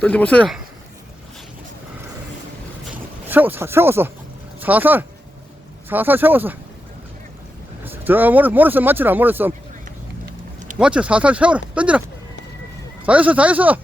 던져보세요. 세워, 사- 세웠어. 사살. 사살 세웠어. 저 모래, 모래섬 맞추라, 모래섬. 맞춰, 사살 세워라. 던지라. 잘했어, 잘했어.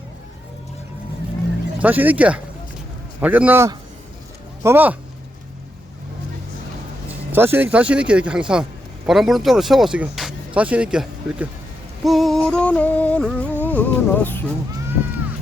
자신있게. 알겠나? 봐봐. 자신있게, 자신있게, 이렇게 항상. 바람 부는 쪽으로 세웠어, 이거. 자신있게, 이렇게. 불어나는 은하수.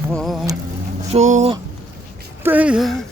아, 저, 빼에.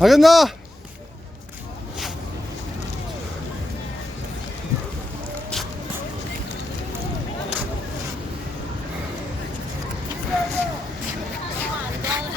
알겠나?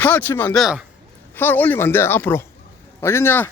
할 치면 안 돼. 할 올리면 안 돼. 앞으로. 알겠냐?